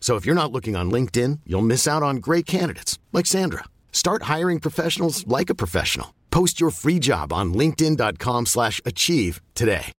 So if you're not looking on LinkedIn, you'll miss out on great candidates like Sandra. Start hiring professionals like a professional. Post your free job on linkedin.com/achieve today.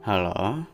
Halo.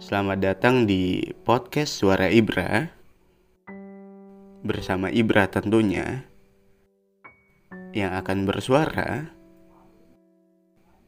Selamat datang di podcast Suara Ibra. Bersama Ibra tentunya yang akan bersuara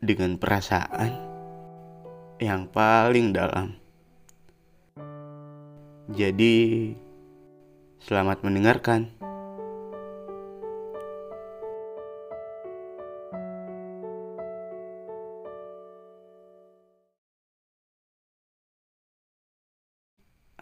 dengan perasaan yang paling dalam. Jadi, selamat mendengarkan.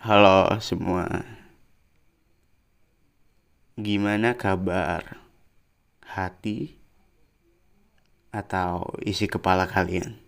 Halo semua. Gimana kabar? Hati atau isi kepala kalian?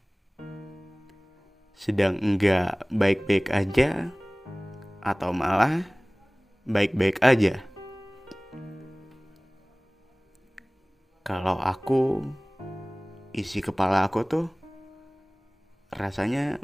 Sedang enggak baik-baik aja atau malah baik-baik aja? Kalau aku isi kepala aku tuh rasanya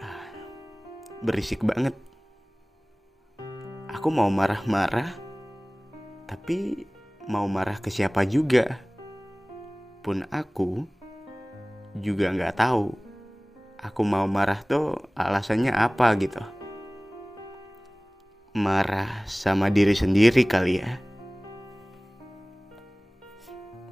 ah, berisik banget. Aku mau marah-marah, tapi mau marah ke siapa juga. Pun aku juga nggak tahu. Aku mau marah tuh alasannya apa gitu. Marah sama diri sendiri kali ya.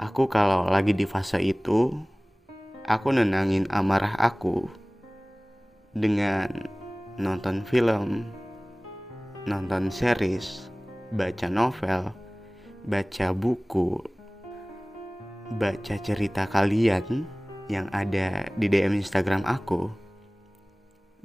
Aku kalau lagi di fase itu, aku nenangin amarah aku dengan nonton film, nonton series, baca novel, baca buku, baca cerita kalian yang ada di DM Instagram aku.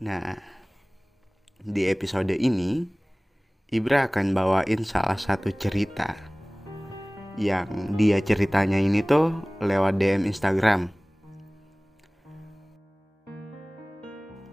Nah, di episode ini, Ibra akan bawain salah satu cerita yang dia ceritanya ini tuh lewat DM Instagram.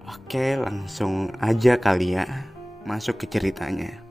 Oke, langsung aja kali ya masuk ke ceritanya.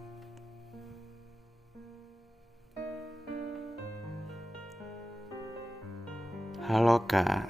Halo kak,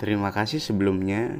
terima kasih sebelumnya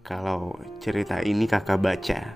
kalau cerita ini kakak baca.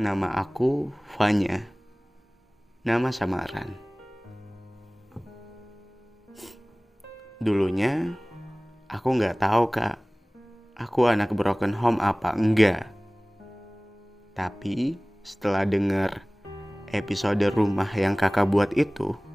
Nama aku Vanya, nama samaran. Dulunya aku nggak tahu kak, aku anak broken home apa enggak. Tapi setelah denger episode rumah yang kakak buat itu,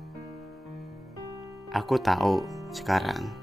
aku tahu sekarang.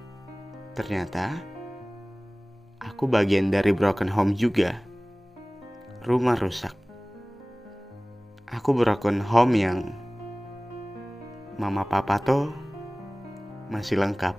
Ternyata aku bagian dari broken home juga. Rumah rusak. Aku broken home yang mama papa tuh masih lengkap.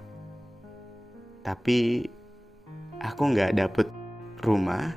Tapi aku nggak dapet rumah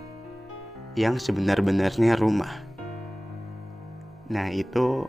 yang sebenar-benarnya rumah. Nah itu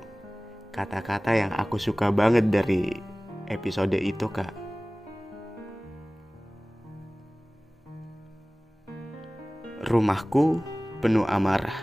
kata-kata yang aku suka banget dari episode itu, Kak. Rumahku penuh amarah.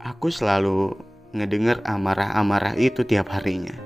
Aku selalu ngedenger amarah-amarah itu tiap harinya.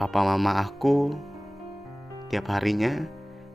Papa mama aku tiap harinya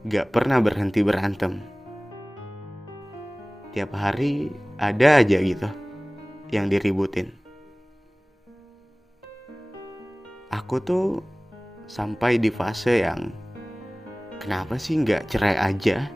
gak pernah berhenti berantem. Tiap hari ada aja gitu yang diributin. Aku tuh sampai di fase yang kenapa sih nggak cerai aja?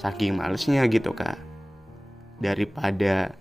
Saking malesnya gitu kak. Daripada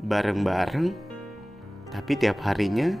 bareng-bareng, tapi tiap harinya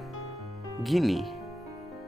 gini.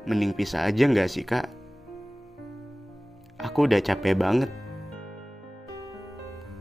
Mending pisah aja nggak sih kak? Aku udah capek banget.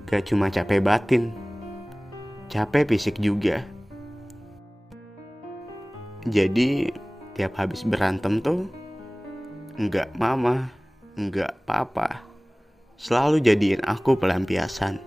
Gak cuma capek batin, capek fisik juga. Jadi tiap habis berantem tuh nggak mama, nggak papa, selalu jadiin aku pelampiasan.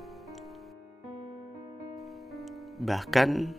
Bahkan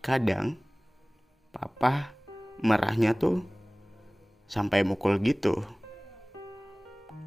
kadang papa marahnya tuh sampai mukul gitu.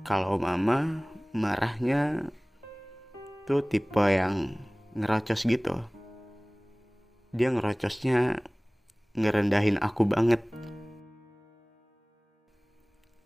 Kalau mama marahnya tuh tipe yang ngerocos gitu. Dia ngerocosnya ngerendahin aku banget.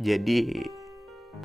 Jadi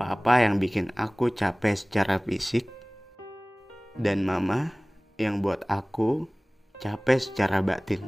papa yang bikin aku capek secara fisik dan mama yang buat aku capek secara batin.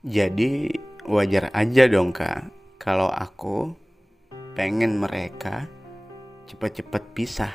Jadi wajar aja dong kak kalau aku pengen mereka cepet-cepet pisah.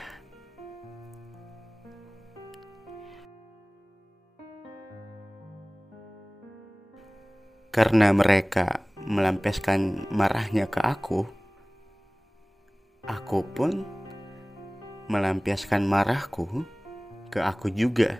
Karena mereka melampiaskan marahnya ke aku, aku pun melampiaskan marahku ke aku juga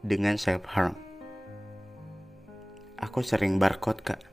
dengan self harm. Aku sering barcode kak.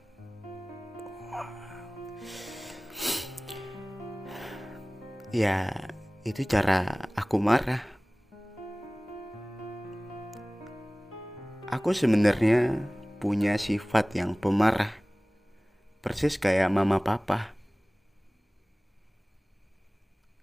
Ya, itu cara aku marah. Aku sebenarnya punya sifat yang pemarah. Persis kayak mama papa.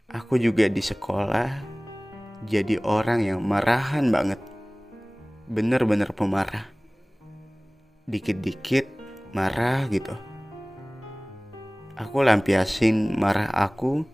Aku juga di sekolah jadi orang yang marahan banget. Bener-bener pemarah. Dikit-dikit marah gitu. Aku lampiasin marah aku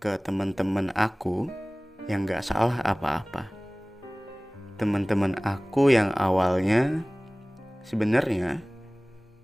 ke teman-teman aku yang gak salah apa-apa. Teman-teman aku yang awalnya sebenarnya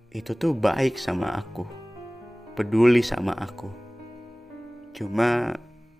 itu tuh baik sama aku, peduli sama aku. Cuma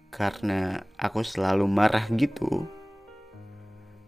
karena aku selalu marah gitu,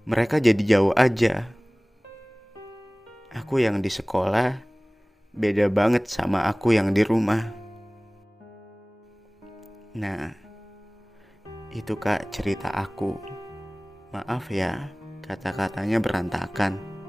mereka jadi jauh aja. Aku yang di sekolah beda banget sama aku yang di rumah. Nah, itu kak cerita aku. Maaf ya, kata-katanya berantakan.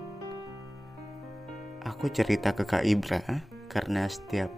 Aku cerita ke Kak Ibra karena setiap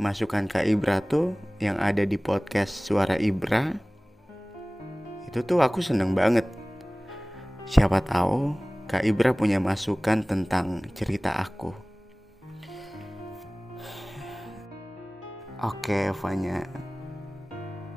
masukan Kak Ibra tuh yang ada di podcast Suara Ibra itu tuh aku seneng banget. Siapa tahu Kak Ibra punya masukan tentang cerita aku. Oke, Fanya.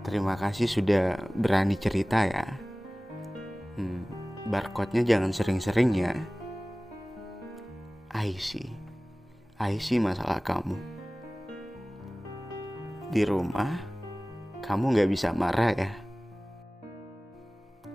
Terima kasih sudah berani cerita ya. Hmm, barcode-nya jangan sering-sering ya. I see. I see masalah kamu. Di rumah, kamu gak bisa marah ya.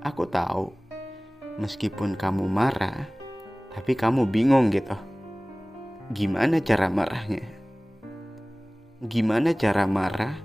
Aku tahu, meskipun kamu marah, tapi kamu bingung gitu. Gimana cara marahnya? Gimana cara marah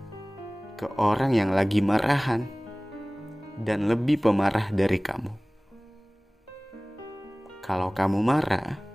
ke orang yang lagi marahan dan lebih pemarah dari kamu? Kalau kamu marah,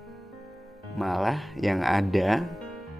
malah yang ada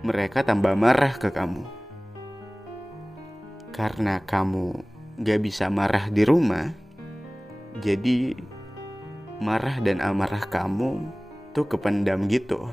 mereka tambah marah ke kamu. Karena kamu gak bisa marah di rumah, jadi marah dan amarah kamu tuh kependam gitu.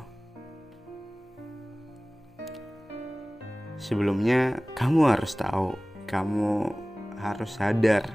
Sebelumnya, kamu harus tahu, kamu harus sadar,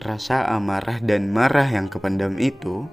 rasa amarah dan marah yang kependam itu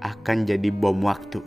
akan jadi bom waktu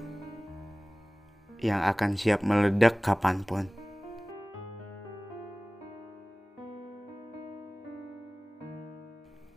yang akan siap meledak kapan pun.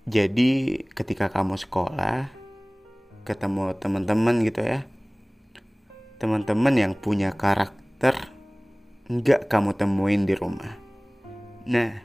Jadi ketika kamu sekolah, ketemu teman-teman gitu ya, teman-teman yang punya karakter nggak kamu temuin di rumah. Nah,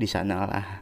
di sanalah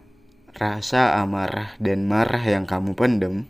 rasa amarah dan marah yang kamu pendem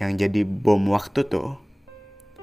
yang jadi bom waktu tuh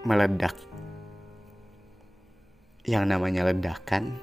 meledak. Yang namanya ledakan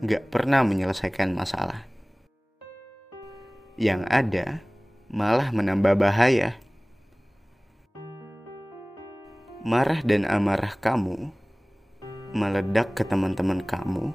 nggak pernah menyelesaikan masalah yang ada malah menambah bahaya. Marah dan amarah kamu meledak ke teman-teman kamu,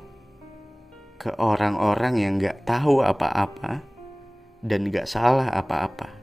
ke orang-orang yang gak tahu apa-apa dan gak salah apa-apa.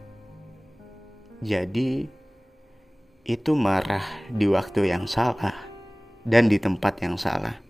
Jadi, itu marah di waktu yang salah dan di tempat yang salah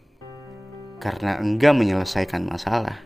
karena enggak menyelesaikan masalah.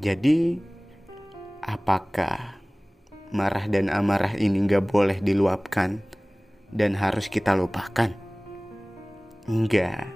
Jadi, apakah marah dan amarah ini nggak boleh diluapkan dan harus kita lupakan? Enggak.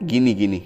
Gini gini.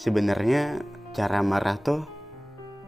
Sebenarnya cara marah tuh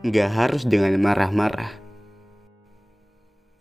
nggak harus dengan marah-marah.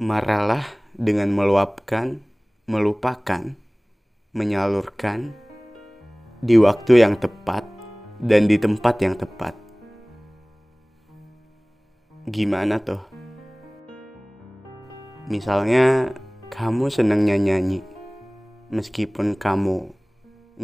Marahlah dengan meluapkan, melupakan, menyalurkan di waktu yang tepat dan di tempat yang tepat. Gimana tuh? Misalnya kamu seneng nyanyi, meskipun kamu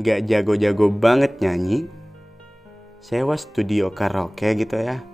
gak jago-jago banget nyanyi, sewa studio karaoke gitu ya,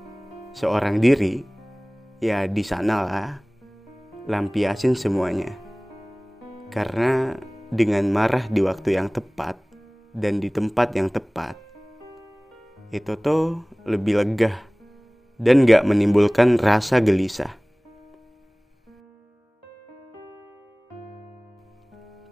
seorang diri, ya di sana lah, lampiasin semuanya. Karena dengan marah di waktu yang tepat dan di tempat yang tepat, itu tuh lebih lega dan gak menimbulkan rasa gelisah.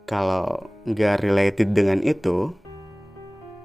Kalau gak related dengan itu,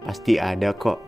pasti ada kok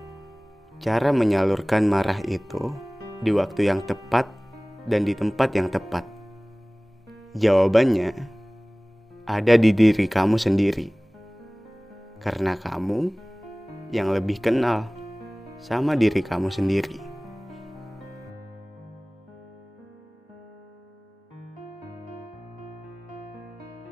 cara menyalurkan marah itu di waktu yang tepat dan di tempat yang tepat. Jawabannya ada di diri kamu sendiri, karena kamu yang lebih kenal sama diri kamu sendiri.